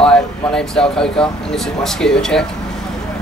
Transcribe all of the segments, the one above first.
Hi, my name's Dale Coker and this is my scooter check.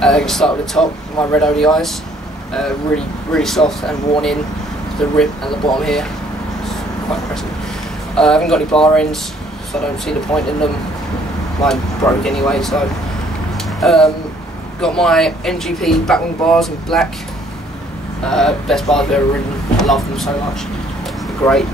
Uh, I can start with the top, my red ODIs. Uh, really, really soft and worn in. The rib and the bottom here. It's quite impressive. Uh, I haven't got any bar ends, so I don't see the point in them. Mine broke anyway, so. Um, got my MGP Batwing bars in black. Uh, best bars I've ever ridden. I love them so much. They're great.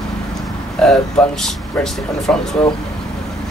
Uh, bunch red stick on the front as well.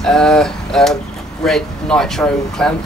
Uh, uh, red nitro clamp,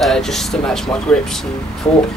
uh, just to match my grips and fork.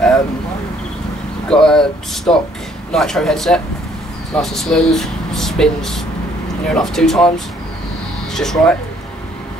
Um, got a stock nitro headset, it's nice and smooth, spins near enough two times, it's just right.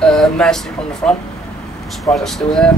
Uh, stick on the front, surprised that's still there,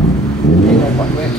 quite quick.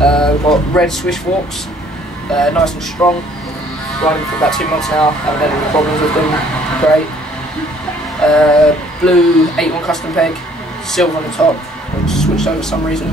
Uh, got red swish forks, uh, nice and strong, riding for about two months now, haven't had any problems with them, great. Uh, blue 81 custom peg, silver on the top, which switched over for some reason.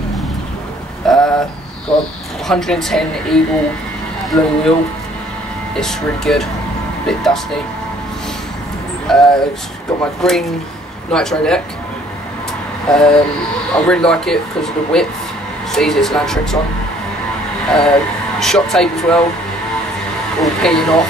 Uh, got 110 Eagle blue wheel, it's really good, a bit dusty. Uh, got my green nitro deck. Um, I really like it because of the width, it's easy to land tricks on. Uh, shot tape as well, all peeling off.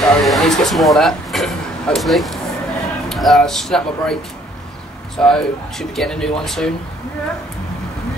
So I need to get some more of that, hopefully. Uh, snap my brake, so should be getting a new one soon.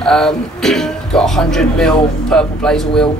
Um, got a 100 mil purple blazer wheel.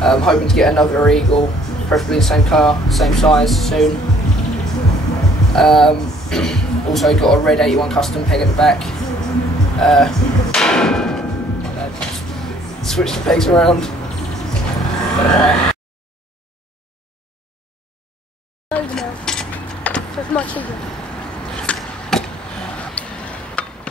Um, hoping to get another Eagle, preferably the same car, same size soon. Um, also got a red 81 custom peg at the back. Uh, switch the pegs around. Now so it's much.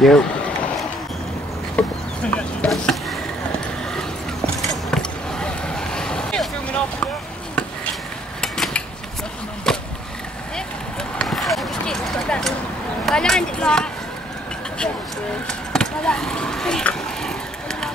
Yep. I landed like 对，对，拜拜。